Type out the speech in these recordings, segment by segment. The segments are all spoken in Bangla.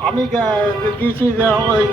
আমি গিয়েছি যে ওই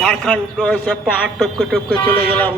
ঝাড়খণ্ড ওই পাহাড় টপকে টপকে চলে গেলাম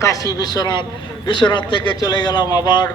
কাশী বিশ্বনাথ বিশ্বনাথ থেকে চলে গেলাম আবার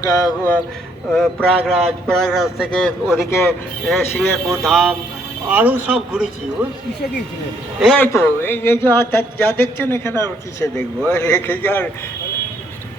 প্রয়াগরাজ প্রয়াগরাজ থেকে ওদিকে আহ, সিংহেরপুর ধাম আরও সব ঘুরেছি। এই তো এই এই যে আর যা- দেখছেন এখানে আর কিসে দেখব? আর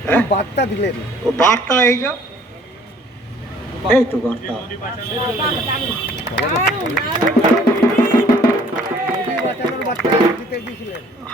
হ্যাঁ? বার্তা দিলেন। ও বার্তা এই যে? এই তো বার্তা।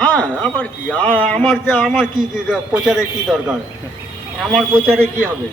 হ্যাঁ আবার কি? আমার যে আমার কি প্রচারের কি দরকার? আমার প্রচারে কি হবে?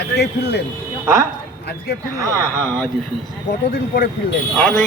আজকে ফিরলেন? হ্যাঁ? আজকে ফিরলেন? হ্যাঁ হ্যাঁ আজই কতদিন পরে ফিরলেন? আমি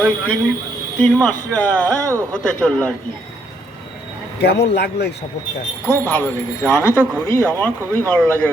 ওই তিন তিন মাস হতে চলল আর কি। কেমন লাগল এই সফরটা? খুব ভালো লেগেছে। আমি তো ঘুরি আমার খুবই ভালো লাগে।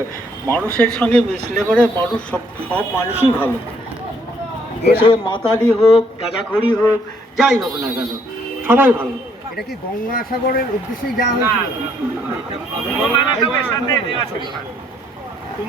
মানুষের সঙ্গে মিশলে পরে মানুষ সব সব মানুষই ভালো। সে মাতালি হোক গাঁজাখড়ি হোক যাই হোক না কেন সবাই ভালো। এটা কি গঙ্গাসাগরের উদ্দেশ্যেই যাওয়া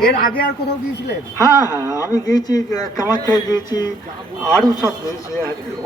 এর আগে আর কোথাও গিয়েছিলেন? হ্যাঁ হ্যাঁ আমি গিয়েছি কামাখ্যায় গিয়েছি আরও সব গিয়েছি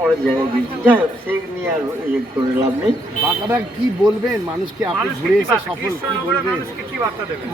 অনেক জায়গায় গিয়েছি। যাই হোক সে নিয়ে আর ইয়ে করে লাভ নেই। বাঁকাদা কি বলবেন? মানুষকে আপনি ঘুরে এসে সফল কি বলবেন?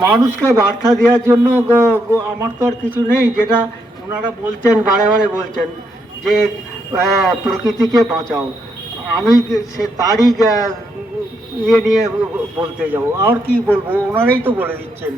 মানুষকে বার্তা দেওয়ার জন্য আমার তো আর কিছু নেই। যেটা ওনারা বলছেন, বারে বারে বলছেন যে প্রকৃতিকে বাঁচাও। আমি সে তারই ইয়ে নিয়ে বলতে যাব। আর কি বলব? ওনারাই তো বলে দিচ্ছেন।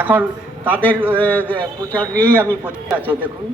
এখন তাদের প্রচার নিয়েই আমি করতে আছে, দেখুন।